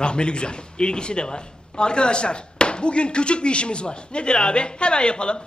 Rahmeli güzel. İlgisi de var. Arkadaşlar bugün küçük bir işimiz var. Nedir abi? Hemen yapalım.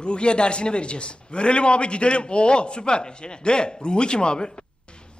Ruhiye dersini vereceğiz. Verelim abi gidelim. Oo süper. Versene. De Ruhi kim abi?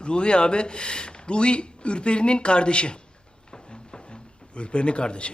Ruhi abi, Ruhi Ürperi'nin kardeşi. Ürperi'nin kardeşi.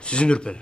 Sizin Ürperi.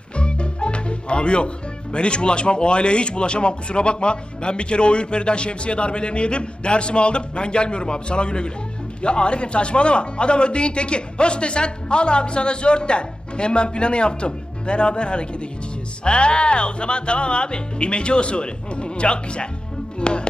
Abi yok. Ben hiç bulaşmam. O aileye hiç bulaşamam kusura bakma. Ben bir kere o Ürperi'den şemsiye darbelerini yedim. Dersimi aldım. Ben gelmiyorum abi. Sana güle güle. Ya Arif'im saçmalama. Adam ödeyin teki. Höst desen al abi sana zört der. Hem ben planı yaptım. Beraber harekete geçeceğiz. Ha, o zaman tamam abi. İmece usulü. Çok güzel.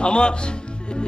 Ama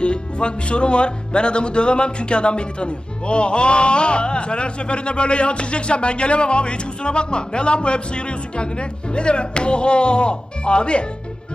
e, ufak bir sorun var. Ben adamı dövemem çünkü adam beni tanıyor. Oha! Sen her seferinde böyle yan çizeceksen ben gelemem abi. Hiç kusura bakma. Ne lan bu? Hep sıyırıyorsun kendini. Ne demek? Oho! Abi,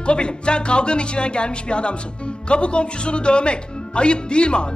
Kobilim sen kavganın içinden gelmiş bir adamsın. Kapı komşusunu dövmek ayıp değil mi abi?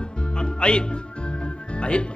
Ayıp. Ayıp mı?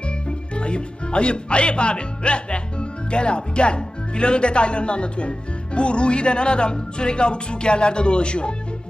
Ayıp, ayıp. Ayıp abi. Öh be. Gel abi gel. Planın detaylarını anlatıyorum. Bu Ruhi denen adam sürekli abuk subuk yerlerde dolaşıyor.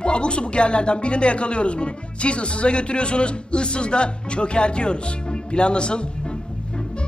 Bu abuk subuk yerlerden birinde yakalıyoruz bunu. Siz ıssıza götürüyorsunuz, ıssız da çökertiyoruz. Plan nasıl?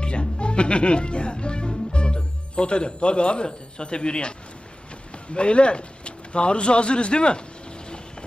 Güzel. Ya. Sotede. Tabii abi. Sote bürüyen. Beyler, taarruza hazırız değil mi?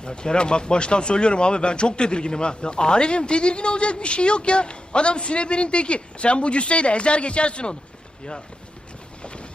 Ya Kerem bak baştan söylüyorum abi ben çok tedirginim ha. Ya Arif'im tedirgin olacak bir şey yok ya. Adam süneperin teki. Sen bu cüsseyle ezer geçersin onu. Ya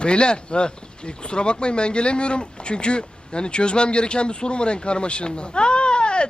Beyler, e, kusura bakmayın ben gelemiyorum çünkü yani çözmem gereken bir sorun var en karmaşığında. Ha,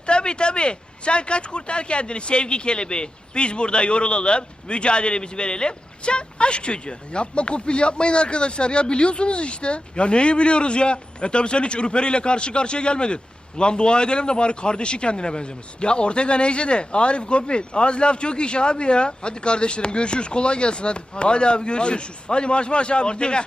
tabii tabii. Sen kaç kurtar kendini sevgi kelebeği. Biz burada yorulalım, mücadelemizi verelim. Sen aşk çocuğu. Yapma kopil yapmayın arkadaşlar ya biliyorsunuz işte. Ya neyi biliyoruz ya? E tabi sen hiç Ürperi'yle karşı karşıya gelmedin. Ulan dua edelim de bari kardeşi kendine benzemesin. Ya Ortega neyse de Arif Kopil. Az laf çok iş abi ya. Hadi kardeşlerim görüşürüz kolay gelsin hadi. Hadi, abi görüşürüz. görüşürüz. Hadi marş marş abi Ortega, gidiyoruz.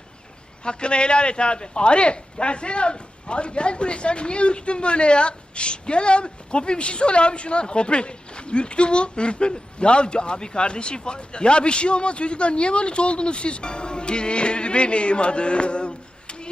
hakkını helal et abi. Arif gelsene abi. Abi gel buraya sen niye ürktün böyle ya? Şşt gel abi. Kopil bir şey söyle abi şuna. Kopil. Ürktü bu. Ürperi. Ya Abi kardeşi falan. ya bir şey olmaz çocuklar niye böyle oldunuz siz? Bir benim adım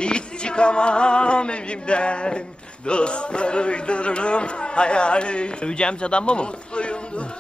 Hiç çıkamam evimden Dostları uydururum hayali Öveceğimiz adam bu mu? Mutluyumdur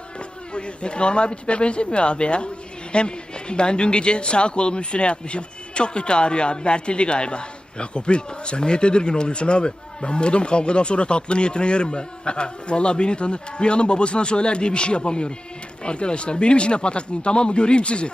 bu Pek normal bir tipe benzemiyor abi ya. Hem ben dün gece sağ kolumun üstüne yatmışım. Çok kötü ağrıyor abi. Bertildi galiba. Ya Kopil sen niye tedirgin oluyorsun abi? Ben bu adam kavgadan sonra tatlı niyetine yerim be. Vallahi beni tanır. Rüyanın babasına söyler diye bir şey yapamıyorum. Arkadaşlar benim için de pataklayın tamam mı? Göreyim sizi.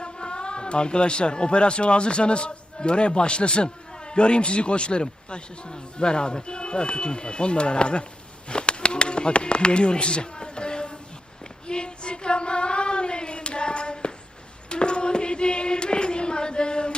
Arkadaşlar operasyona hazırsanız görev başlasın. Göreyim sizi koçlarım. Başlasın abi. Ver abi. Ver tutayım. Onu da ver abi. Hadi güveniyorum size. Hiç çıkamam evimden Ruhidir benim adım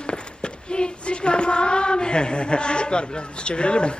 Hiç çıkamam evimden Çocuklar biraz biz çevirelim mi?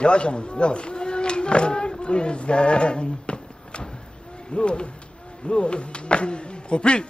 Yavaş ama yavaş Bu yüzden Kopil.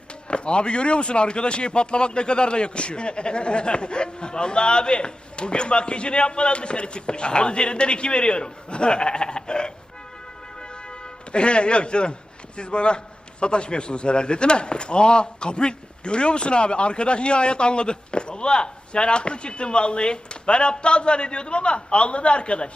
Abi görüyor musun arkadaş şeyi patlamak ne kadar da yakışıyor. Vallahi abi bugün makyajını yapmadan dışarı çıkmış. Onun üzerinden iki veriyorum. Yok canım siz bana sataşmıyorsunuz herhalde değil mi? Aa Kopil görüyor musun abi arkadaş nihayet anladı. Baba sen haklı çıktın vallahi. Ben aptal zannediyordum ama anladı arkadaş.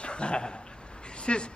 Siz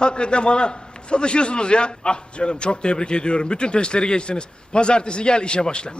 hakikaten bana sataşıyorsunuz ya Ah canım çok tebrik ediyorum. Bütün testleri geçtiniz. Pazartesi gel işe başla.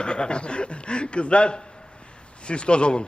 Kızlar siz toz olun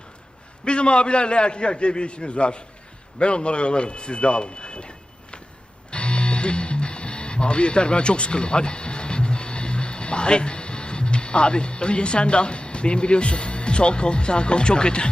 Bizim abilerle erkek erkeğe bir işimiz var Ben onlara yolarım siz de alın Abi yeter ben çok sıkıldım hadi. Bari. Abi önce sen dal. Benim biliyorsun sol kol sağ kol çok kötü.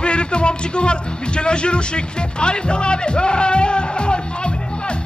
Abi herifte mamçıkı var. Michelangelo şekli. Arif dal abi. Abi lütfen.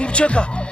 Mumçaka. Abi.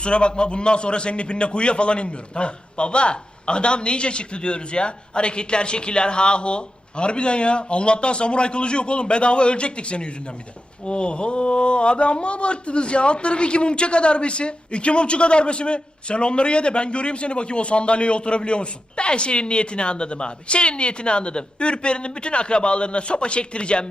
Kusura bakma bundan sonra senin ipinle kuyuya falan inmiyorum tamam. Baba adam ninja çıktı diyoruz ya. Hareketler şekiller ha ho. Harbiden ya Allah'tan samuray kılıcı yok oğlum bedava ölecektik senin yüzünden bir de. Oho abi amma abarttınız ya. Alt tarafı iki mumça kadar besi. İki mumçuka darbesi mi? Sen onları ye de ben göreyim seni bakayım o sandalyeye oturabiliyor musun? Ben senin niyetini anladım abi. Senin niyetini anladım. Ürperinin bütün akrabalarına sopa çektireceğim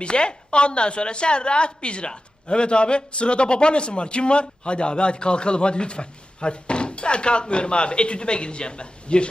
bize. Ondan sonra sen rahat biz rahat. Evet abi sırada babaannesin var kim var? Hadi abi hadi kalkalım hadi lütfen. Hadi Ben kalkmıyorum abi. Etüdüme gideceğim ben. gir.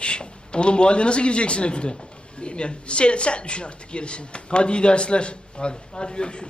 Şş, Oğlum bu halde nasıl gireceksin etüde? Bilmiyorum. Sen, sen düşün artık gerisini. Hadi iyi dersler. Hadi. Hadi görüşürüz.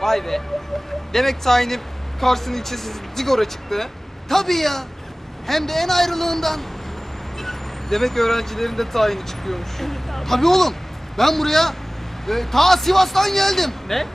Vay be. Demek tayinim Kars'ın ilçesi Zigor'a çıktı. Tabii ya. Hem de en ayrılığından. Demek öğrencilerin de tayini çıkıyormuş. Tabii oğlum. Ben buraya e, ta Sivas'tan geldim. Ne?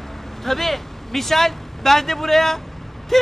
Tabii. Misal ben de buraya T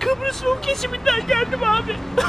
Kıbrıs Rum kesiminden geldim abi.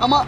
Ama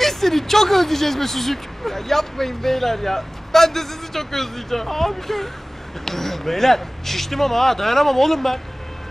biz seni çok özleyeceğiz be Süzük. Ya yapmayın beyler ya. Ben de sizi çok özleyeceğim. Abi Beyler şiştim ama ha dayanamam oğlum ben.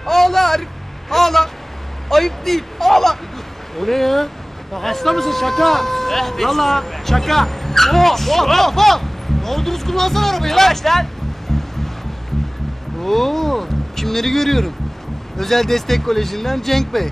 Ağla Arif. Ağla. Ayıp değil. Ağla. O ne ya? Ya hasta mısın şaka? Eh Valla şaka. Hop hop hop hop. Doğru dürüst kullansana arabayı lan. Yavaş lan. Oo, kimleri görüyorum? Özel Destek Koleji'nden Cenk Bey.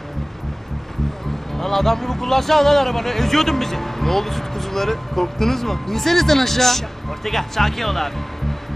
Lan adam gibi kullansana lan arabanı eziyordun bizi. Ne oldu süt kuzuları? Korktunuz mu? İnseniz sen aşağı. Ortega sakin ol abi.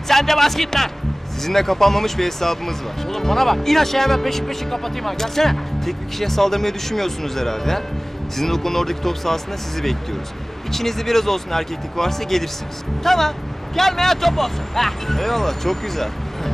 Sen de bas git lan. Sizinle kapanmamış bir hesabımız var. Oğlum bana bak in aşağıya ben peşin peşin kapatayım ha gelsene. Tek bir kişiye saldırmayı düşünmüyorsunuz herhalde. ha? Sizin okulun oradaki top sahasında sizi bekliyoruz. İçinizde biraz olsun erkeklik varsa gelirsiniz. Tamam. Gelmeyen top olsun. Heh. Eyvallah çok güzel.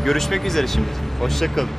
Görüşmek üzere şimdi. Hoşçakalın.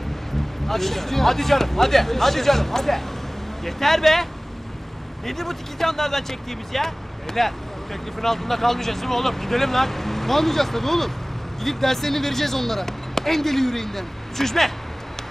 Hadi canım hadi canım hadi hadi canım hadi. Yeter be. Nedir bu tiki canlardan çektiğimiz ya? Beyler bu teklifin altında kalmayacağız değil mi oğlum? Gidelim lan. Kalmayacağız tabii oğlum. Gidip derslerini vereceğiz onlara. En deli yüreğinden. Süzme.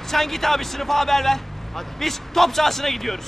Sen git abi sınıfa haber ver. Hadi. Biz top sahasına gidiyoruz.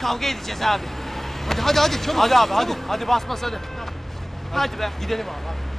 Kavga edeceğiz abi. Hadi hadi hadi çabuk. Hadi abi hadi. Hadi bas bas hadi. Hadi be. Gidelim abi. hadi.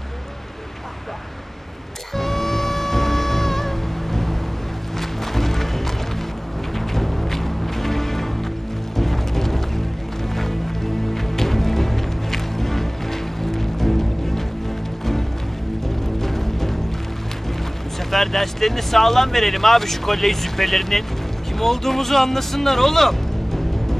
Bu sefer derslerini sağlam verelim abi şu kolej züppelerinin. Kim olduğumuzu anlasınlar oğlum.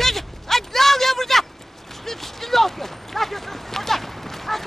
Hadi. Hadi ne oluyor burada? Ne oluyor? Ne yapıyorsunuz? Ha?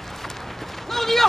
Ne oluyor?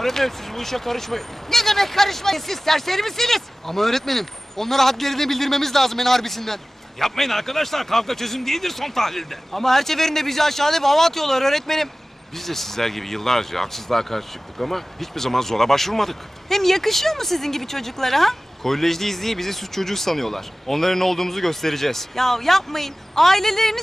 Öğretmenim siz bu işe karışmayın. Ne demek karışmayın siz serseri misiniz? Ama öğretmenim onlara hadlerini bildirmemiz lazım en harbisinden. Yapmayın arkadaşlar kavga çözüm değildir son tahlilde. Ama her seferinde bizi aşağılayıp hava atıyorlar öğretmenim. Biz de sizler gibi yıllarca haksızlığa karşı çıktık ama hiçbir zaman zora başvurmadık. Hem yakışıyor mu sizin gibi çocuklara ha? Kolejdeyiz diye bizi süt çocuğu sanıyorlar. Onların ne olduğumuzu göstereceğiz. Ya yapmayın. Ailelerini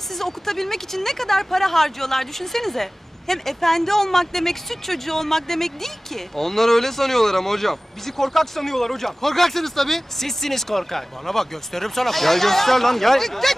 sizi okutabilmek için ne kadar para harcıyorlar düşünsenize. Hem efendi olmak demek süt çocuğu olmak demek değil ki. Onlar öyle sanıyorlar ama hocam. Bizi korkak sanıyorlar hocam. Korkaksınız tabii. Sizsiniz korkak. Bana bak gösteririm sana. Gel göster lan gel. Tık tık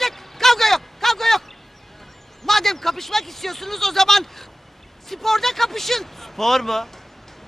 tık. Kavga yok, kavga yok. Madem kapışmak istiyorsunuz o zaman sporda kapışın. Spor mu?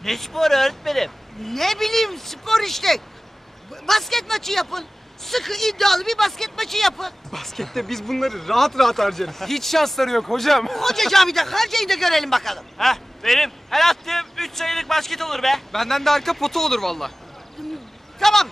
Ne spor öğretmenim? Ne bileyim spor işte. B- Basket maçı yapın. Sıkı iddialı bir basket maçı yapın. Baskette biz bunları rahat rahat harcarız. Hiç şansları yok hocam. Koca camide harcayın da görelim bakalım. Heh benim her attığım 3 sayılık basket olur be. Benden de arka pota olur valla. Tamam.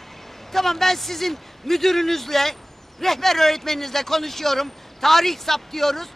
Tamam ben sizin müdürünüzle, rehber öğretmeninizle konuşuyorum. Tarih saptıyoruz.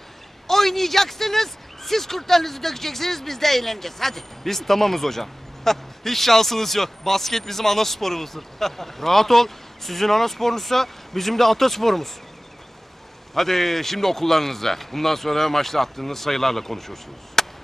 Oynayacaksınız. Siz kurtlarınızı dökeceksiniz biz de eğleneceğiz. Hadi. Biz tamamız hocam. Hiç şansınız yok. Basket bizim ana sporumuzdur. Rahat ol. Sizin ana sporunuzsa bizim de ata sporumuz. Hadi şimdi okullarınıza. Bundan sonra maçta attığınız sayılarla konuşursunuz.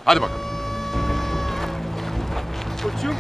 Hadi bakalım. Koçum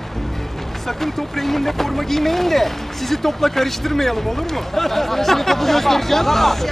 sakın top renginde forma giymeyin de sizi topla karıştırmayalım olur mu? Sana şimdi topu göstereceğim.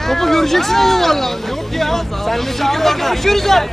Topu göreceksin yuvarlandı. Yok ya. Sen de şekilde görüşürüz abi.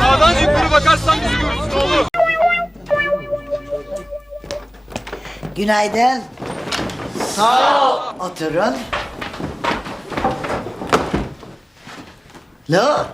Sağdan yukarı bakarsan bizi görürsün oğlum. Günaydın. Sağ ol. Oturun. Ne o?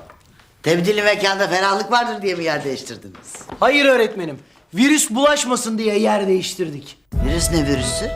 Tebdili mekanda ferahlık vardır diye mi yer değiştirdiniz? Hayır öğretmenim. Virüs bulaşmasın diye yer değiştirdik. Virüs ne virüsü?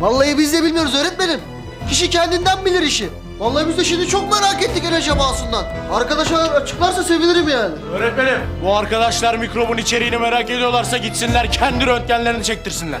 Vallahi biz de bilmiyoruz öğretmenim. Kişi kendinden bilir işi. Vallahi biz de şimdi çok merak ettik el acabasından. Arkadaşlar açıklarsa sevinirim yani. Öğretmenim bu arkadaşlar mikrobun içeriğini merak ediyorlarsa gitsinler kendi röntgenlerini çektirsinler.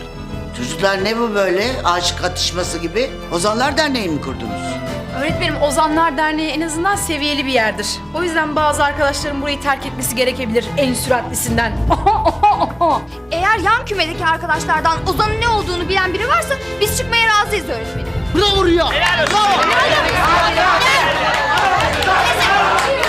Çocuklar ne bu böyle aşık atışması gibi? Ozanlar Derneği mi kurdunuz? Öğretmenim Ozanlar Derneği en azından seviyeli bir yerdir. O yüzden bazı arkadaşların burayı terk etmesi gerekebilir en süratlisinden. Eğer yan kümedeki arkadaşlardan Ozan'ın ne olduğunu bilen biri varsa biz çıkmaya razıyız öğretmenim. Bravo Rüya.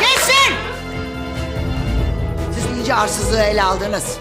Kesin! Siz iyice arsızlığı ele aldınız.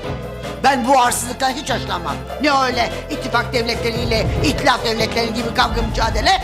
Ben bu arsızlıktan hiç hoşlanmam. Ne öyle ittifak devletleriyle itilaf devletleri gibi kavga mücadele?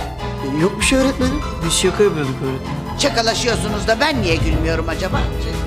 Yok bir şey öğretmenim. Biz şaka yapıyorduk öğretmenim. Şakalaşıyorsunuz da ben niye gülmüyorum acaba?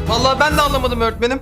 Vallahi ben de anlamadım öğretmenim.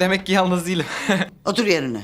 Demek ki yalnız değilim. Otur yerine.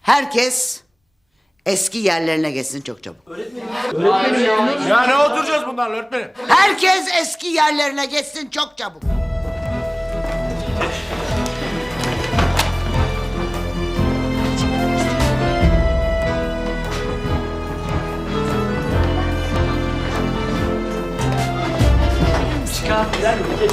Herkes eski yerlerine geçsin çok çabuk. Ya ne oturacağız bunlarla öğretmenim? Herkes eski yerlerine geçsin çok çabuk.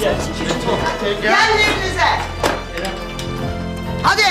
Yerlerinize. Hadi.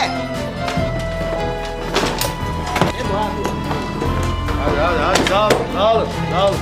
Hadi hadi hadi sağ olun sağ olun sağ olun.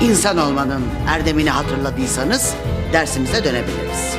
İnsan olmanın erdemini hatırladıysanız dersimize dönebiliriz.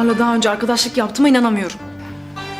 Bunlarla daha önce arkadaşlık yaptığıma inanamıyorum.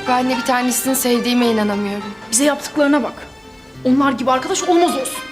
Ben de bir tanesini sevdiğime inanamıyorum. Bize yaptıklarına bak. Onlar gibi arkadaş olmaz olsun.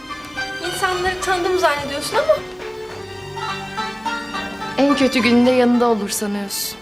İnsanları tanıdığımı zannediyorsun ama... En kötü gününde yanında olur sanıyorsun.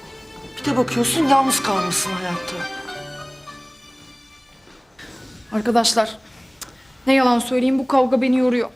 Bir de bakıyorsun yalnız kalmışsın hayatta. Arkadaşlar, ne yalan söyleyeyim bu kavga beni yoruyor.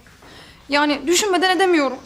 Yani düşünmeden edemiyorum.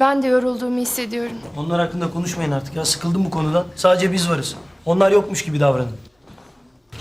Ben de yorulduğumu hissediyorum. Onlar hakkında konuşmayın artık ya. Sıkıldım bu konudan. Sadece biz varız. Onlar yokmuş gibi davranın.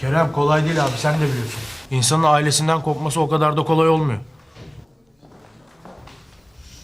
Kerem kolay değil abi sen de biliyorsun. İnsanın ailesinden kopması o kadar da kolay olmuyor.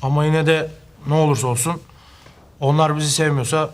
Ama yine de ne olursa olsun onlar bizi sevmiyorsa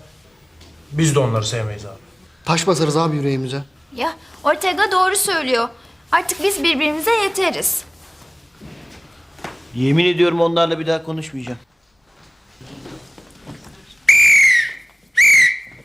biz de onları sevmeyiz abi. Taş basarız abi yüreğimize. Ya Ortega doğru söylüyor. Artık biz birbirimize yeteriz. Yemin ediyorum onlarla bir daha konuşmayacağım.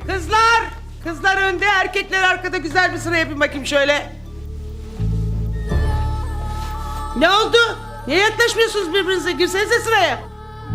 Kızlar! Kızlar önde, erkekler arkada güzel bir sıra yapın bakayım şöyle. Ne oldu? Niye yaklaşmıyorsunuz birbirinize? Girsenize sıraya.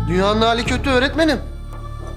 Dünyanın hali kötü öğretmenim.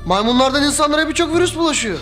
Maymunlardan insanlara birçok virüs bulaşıyor.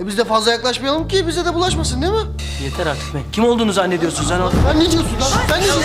E biz de fazla yaklaşmayalım ki bize de bulaşmasın değil mi? Yeter artık be. Kim olduğunu zannediyorsun sen? Sen ne diyorsun lan? Sen ne diyorsun?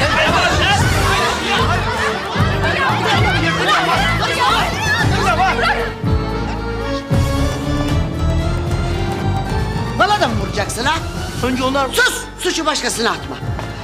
Vuracaksın ha? Önce onlar... Sus! Suçu başkasına atma.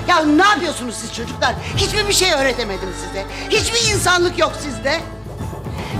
Ya ne yapıyorsunuz siz çocuklar? Hiçbir bir şey öğretemedim size. Hiçbir insanlık yok sizde.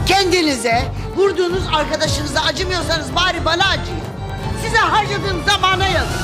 Kendinize, vurduğunuz arkadaşınıza acımıyorsanız bari bana acıyın. Size harcadığım zamana yazın.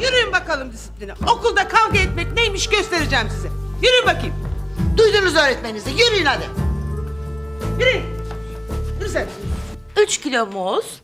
Yürüyün bakalım disipline. Okulda kavga etmek neymiş göstereceğim size. Yürüyün bakayım. Duydunuz öğretmeninizi. Yürüyün hadi. Yürüyün. Yürü sen. 3 kilo muz,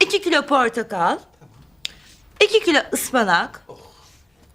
2 kilo portakal, 2 kilo ıspanak,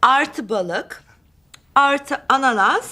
artı balık, artı ananas,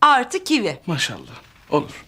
artı kivi. Maşallah. Olur.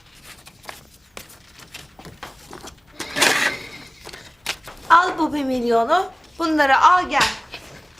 Al bu bir milyonu, bunları al gel.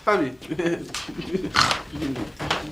Tabii.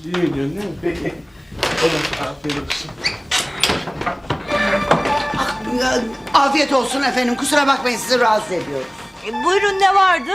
Biliyorsun değil mi? Peki. Olur. Afiyet olsun. Ya, Afiyet olsun efendim. Kusura bakmayın sizi rahatsız ediyorum. E, buyurun ne vardı?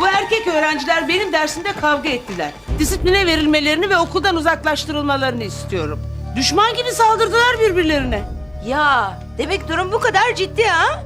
Bu erkek öğrenciler benim dersimde kavga ettiler. Disipline verilmelerini ve okuldan uzaklaştırılmalarını istiyorum. Düşman gibi saldırdılar birbirlerine. Ya demek durum bu kadar ciddi ha?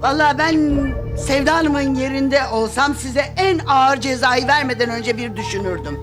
Vallahi ben Sevda Hanım'ın yerinde olsam size en ağır cezayı vermeden önce bir düşünürdüm.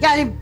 Yani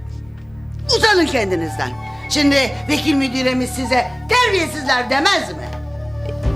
Utanın kendinizden. Şimdi vekil müdüremiz size terbiyesizler demez mi?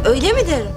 Öyle mi derim?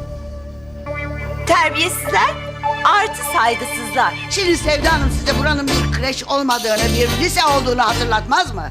Terbiyesizler artı saygısızlar. Şimdi Sevda Hanım size buranın bir kreş olmadığını, bir lise olduğunu hatırlatmaz mı?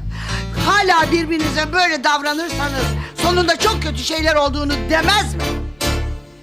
Hala birbirinize böyle davranırsanız sonunda çok kötü şeyler olduğunu demez mi?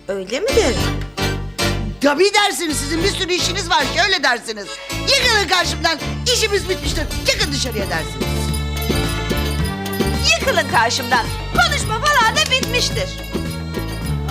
Öyle mi derim? Tabii dersiniz. Sizin bir sürü işiniz var. Şöyle dersiniz. Yıkılın karşımdan. İşimiz bitmiştir. Çıkın dışarıya dersiniz. Yıkılın karşımdan. Konuşma falan da bitmiştir.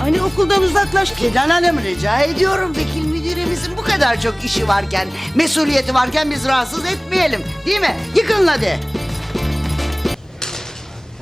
Hani okuldan uzaklaş. Kenan Hanım rica ediyorum. Vekil müdürümüzün bu kadar çok işi varken, mesuliyeti varken biz rahatsız etmeyelim. Değil mi? Yıkılın hadi.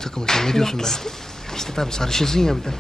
Takım sen ne diyorsun be? İşte tabii sarışınsın ya bir de.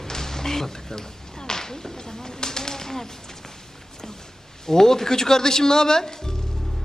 Oo Pikachu kardeşim ne haber?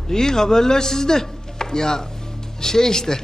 İyi haberler sizde. Ya şey işte.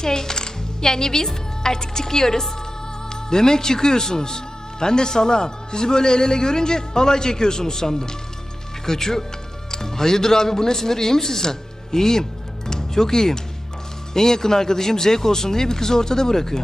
Şey, yani biz artık çıkıyoruz. Demek çıkıyorsunuz. Ben de salağım. Sizi böyle el ele görünce halay çekiyorsunuz sandım. Pikachu. Hayırdır abi bu ne sinir iyi misin sen? İyiyim. Çok iyiyim. En yakın arkadaşım zevk olsun diye bir kızı ortada bırakıyor.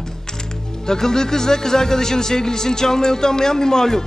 Takıldığı kız da kız arkadaşının sevgilisini çalmaya utanmayan bir mahluk.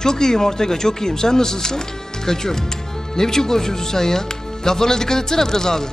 Çok iyiyim Ortega, çok iyiyim. Sen nasılsın? Pikachu. Ne biçim konuşuyorsun sen ya? Laflarına dikkat etsene biraz abi.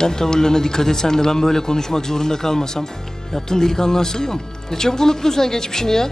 Sen tavırlarına dikkat etsen de ben böyle konuşmak zorunda kalmasam... ...yaptığın delikanlığa sayıyor mu? Ne çabuk unuttun sen geçmişini ya.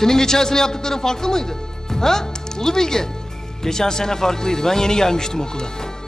Senin geçen sene yaptıkların farklı mıydı? Ha? Ulu Bilge. Geçen sene farklıydı. Ben yeni gelmiştim okula.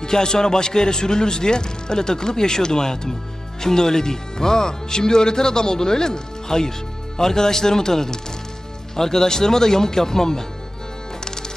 İki ay sonra başka yere sürülürüz diye öyle takılıp yaşıyordum hayatımı. Şimdi öyle değil. Ha, şimdi öğreten adam oldun öyle mi? Hayır. Arkadaşlarımı tanıdım. Arkadaşlarıma da yamuk yapmam ben.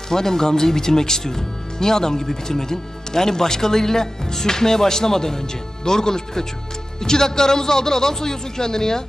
Madem Gamze'yi bitirmek istiyordun, niye adam gibi bitirmedin? Yani başkalarıyla sürtmeye başlamadan önce. Doğru konuş Pikachu. İki dakika aramızı aldın adam sayıyorsun kendini ya.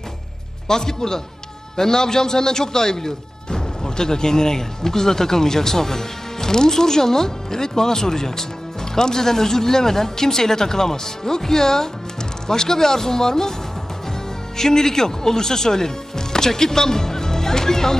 Bas git buradan. Ben ne yapacağımı senden çok daha iyi biliyorum. Ortega kendine gel. Bu kızla takılmayacaksın o kadar. Sana mı soracağım lan? Evet bana soracaksın. Gamze'den özür dilemeden kimseyle takılamazsın. Yok ya. Başka bir arzun var mı? Şimdilik yok. Olursa söylerim. Çek git lan. Çek git lan.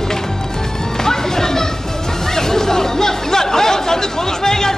Lan ayağım sen de konuşmaya gel.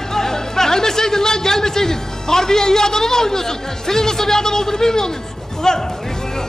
Gelmeseydin lan gelmeseydin. Harbiye iyi adamı mı oynuyorsun? Senin nasıl bir adam olduğunu bilmiyor muyuz? Ulan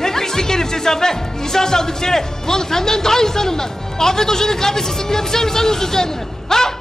ne pislik herifsin sen be. İnsan sandık seni. Ulan senden daha insanım ben. Afet Hoca'nın kardeşisin diye bir şey mi sanıyorsun kendini? Ha?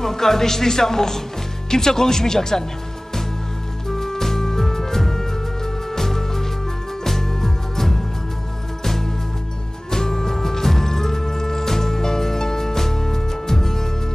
Ulan kardeşliği sen bozsun. Kimse konuşmayacak seninle.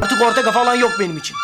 Artık Ortega falan yok benim için.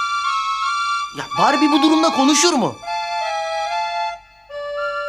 Ya Barbie bu durumda konuşur mu?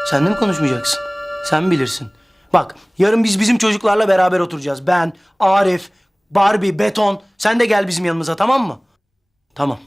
Sen de mi konuşmayacaksın? Sen bilirsin. Bak yarın biz bizim çocuklarla beraber oturacağız. Ben, Arif, Barbie, Beton. Sen de gel bizim yanımıza tamam mı? Tamam.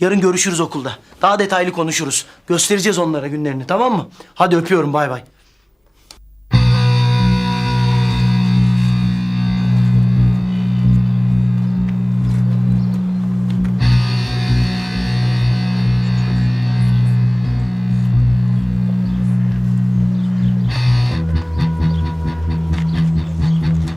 Yarın görüşürüz okulda. Daha detaylı konuşuruz. Göstereceğiz onlara günlerini tamam mı? Hadi öpüyorum bay bay.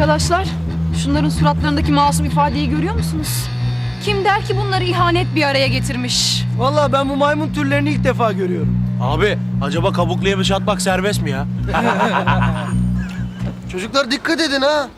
Arkadaşlar, şunların suratlarındaki masum ifadeyi görüyor musunuz? Kim der ki bunları ihanet bir araya getirmiş? Vallahi ben bu maymun türlerini ilk defa görüyorum. Abi acaba kabuklu yemiş atmak serbest mi ya? Çocuklar dikkat edin ha.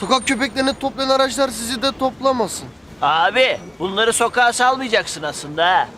Sokak köpeklerini toplayan araçlar sizi de toplamasın. Abi bunları sokağa salmayacaksın aslında ha.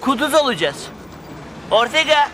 Kuduz olacağız. Ortega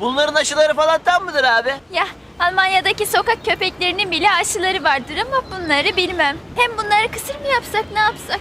bunların aşıları falan tam mıdır abi? Ya Almanya'daki sokak köpeklerinin bile aşıları vardır ama bunları bilmem. Hem bunları kısır mı yapsak ne yapsak?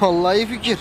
Vallahi iyi fikir.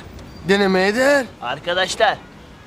Denemeye değer. Arkadaşlar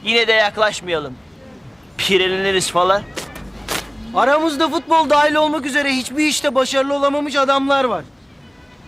yine de yaklaşmayalım. Pireleniriz falan. Aramızda futbol dahil olmak üzere hiçbir işte başarılı olamamış adamlar var.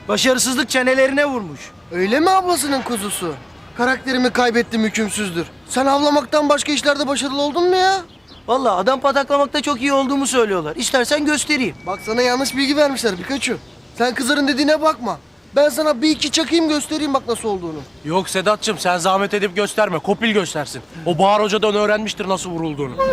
Başarısızlık çenelerine vurmuş. Öyle mi ablasının kuzusu? Karakterimi kaybettim hükümsüzdür. Sen avlamaktan başka işlerde başarılı oldun mu ya? Vallahi adam pataklamakta çok iyi olduğumu söylüyorlar. İstersen göstereyim. Bak sana yanlış bilgi vermişler Pikachu. Sen kızların dediğine bakma. Ben sana bir iki çakayım göstereyim bak nasıl olduğunu. Yok Sedat'cığım sen zahmet edip gösterme. Kopil göstersin. O Bahar Hoca'dan öğrenmiştir nasıl vurulduğunu.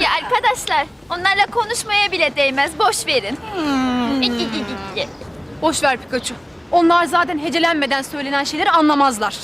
Ya arkadaşlar, onlarla konuşmaya bile değmez. Boş verin. Boş ver Pikachu. Onlar zaten hecelenmeden söylenen şeyleri anlamazlar.